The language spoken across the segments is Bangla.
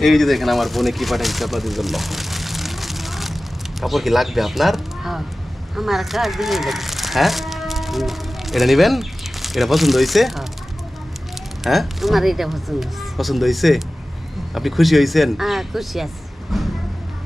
এই যে দেখেন আমার বোনে কি পাঠাইছে আপনাদের জন্য। কাপড় কি লাগবে আপনার? হ্যাঁ আমার কাজ হ্যাঁ? এটা নেবেন? এটা পছন্দ হয়েছে? হ্যাঁ। হ্যাঁ? এটা পছন্দ হয়েছে। পছন্দ হয়েছে? আপনি খুশি হয়েছেন? হ্যাঁ খুশি আছে।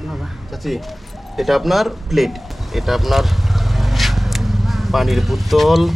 বাবা। চাচি এটা আপনার প্লেট এটা আপনার পানির বোতল।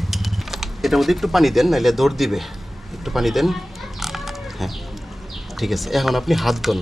এটার মধ্যে একটু পানি দেন নাহলে দৌড় দিবে। একটু পানি দেন। হ্যাঁ। ঠিক আছে, এখন আপনি হাত ধন।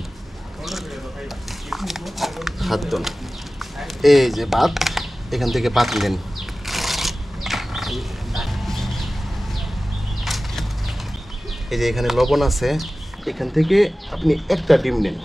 হাত ধন। এই যে ভাত এখান থেকে ভাত নেন। এই যে এখানে লবণ আছে, এখান থেকে আপনি একটা ডিম নেন।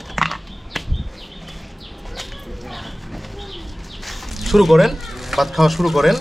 শুরু করেন, ভাত খাওয়া শুরু করেন।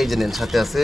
এই যে নেন, সাথে আছে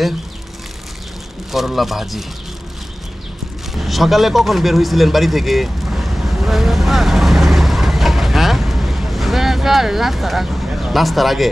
করলা ভাজি। সকালে কখন বের হয়েছিলেন বাড়ি থেকে? হ্যাঁ? নাস্তার আগে?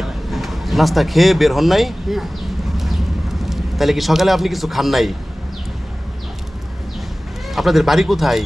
নাস্তা খেয়ে বের হন নাই? তাহলে কি সকালে আপনি কিছু খান নাই? আপনাদের বাড়ি কোথায়?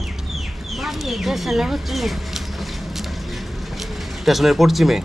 স্টেশনের পশ্চিমে।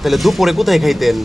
তাহলে দুপুরে কোথায় খাইতেন?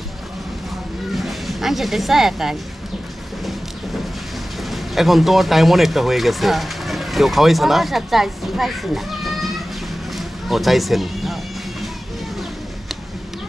এখন তো টাইম অনেকটা হয়ে গেছে। হ্যাঁ। কেউ খাওয়াইছে না চাইছি খাইছি না ও চাইছেন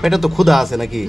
পেটে তো ক্ষুধা আছে নাকি?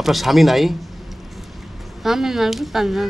আপনার স্বামী নাই? বুঝতাম না।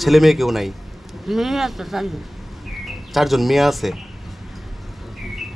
ছেলে মেয়ে কেউ নাই? মেয়ে চারজন। মেয়ে আছে।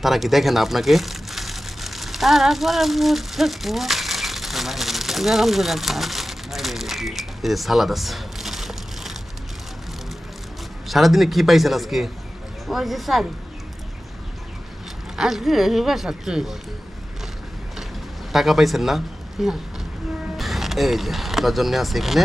তারা কি দেখে না আপনাকে? দেখব। এই যে সালাদ আছে। সারাদিনে কি পাইছেন আজকে? ওই যে শাড়ি। আজকে তুই টাকা পাইছেন না? না। এই যে আপনার জন্য আছে এখানে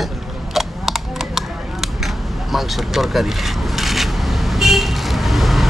মাংসের তরকারি।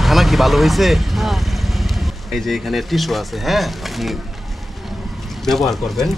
খানা কি ভালো হয়েছে? হ্যাঁ। এই যে এখানে টিস্যু আছে হ্যাঁ? আপনি ব্যবহার করবেন।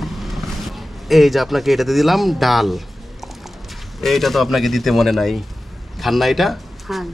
এই যে আপনাকে এটাতে দিলাম ডাল। এইটা তো আপনাকে দিতে মনে নাই। খান না এটা? হ্যাঁ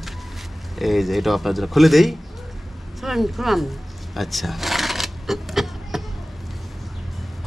এই যে এটা আপনার জন্য খুলে দেই। আচ্ছা।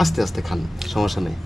আস্তে আস্তে খান সমস্যা নেই।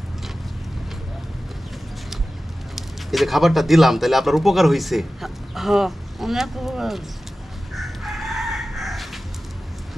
এই যে খাবারটা দিলাম তাহলে আপনার উপকার হয়েছে হ্যাঁ।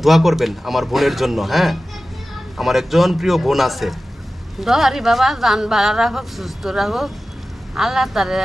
দোয়া করবেন আমার বোনের জন্য হ্যাঁ? আমার একজন প্রিয় বোন আছে। বাবা দান ভাড়া রাখুক সুস্থ রাখুক। আল্লাহ তারে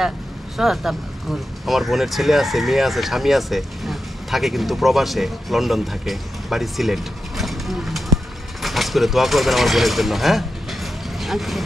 সহায়তা করুক। আমার বোনের ছেলে আছে মেয়ে আছে স্বামী আছে। থাকে কিন্তু প্রবাসে লন্ডন থাকে বাড়ি সিলেট। কাজ করে দোয়া করবেন আমার বোনের জন্য হ্যাঁ? আচ্ছা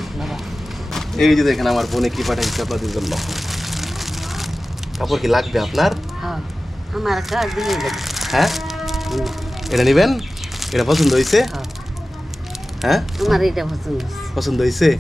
এই যে দেখেন আমার বোনে কি পাঠাইছে আপনাদের জন্য? কাপড় কি লাগবে আপনার? হ্যাঁ আমার হ্যাঁ? এটা নেবেন? এটা পছন্দ হয়েছে? হ্যাঁ। হ্যাঁ? তোমার এটা পছন্দ। পছন্দ হয়েছে?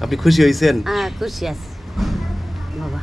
আপনি খুশি হয়েছেন? হ্যাঁ খুশি আছে। বাবা।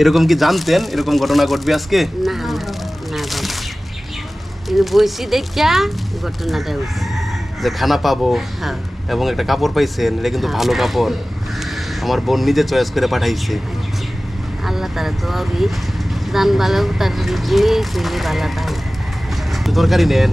এরকম কি জানতেন? এরকম ঘটনা ঘটবে আজকে? না না না কিন্তু বইসি দেখিয়া ঘটনাটা হয়েছে যে খানা পাবো হ্যাঁ। এবং একটা কাপড় পাইছেন এটা কিন্তু ভালো কাপড়। আমার বোন নিজে চয়েস করে পাঠাইছে। আল্লাহ তারা তো আবি দান ভালো তার ভালো তরকারি নেন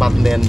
ভাত নেন।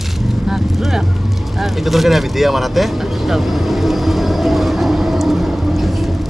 একটু তরকারি আমি দিই আমার হাতে।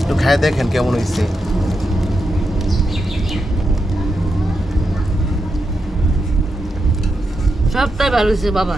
একটু খায় দেখেন কেমন হয়েছে সবটাই ভালো হয়েছে বাবা।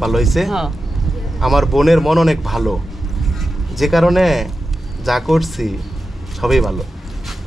ভালো হয়েছে হ্যাঁ আমার বোনের মন অনেক ভালো। যে কারণে যা করছি সবই ভালো।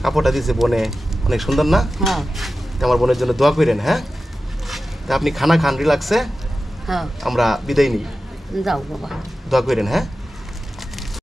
কাপড়টা দিছে বোনে অনেক সুন্দর না? আমার বোনের জন্য দোয়া করেন হ্যাঁ? তা আপনি খানা খান রিলাক্সে আমরা বিদায় নিই। যাও বাবা। দোয়া করেন হ্যাঁ?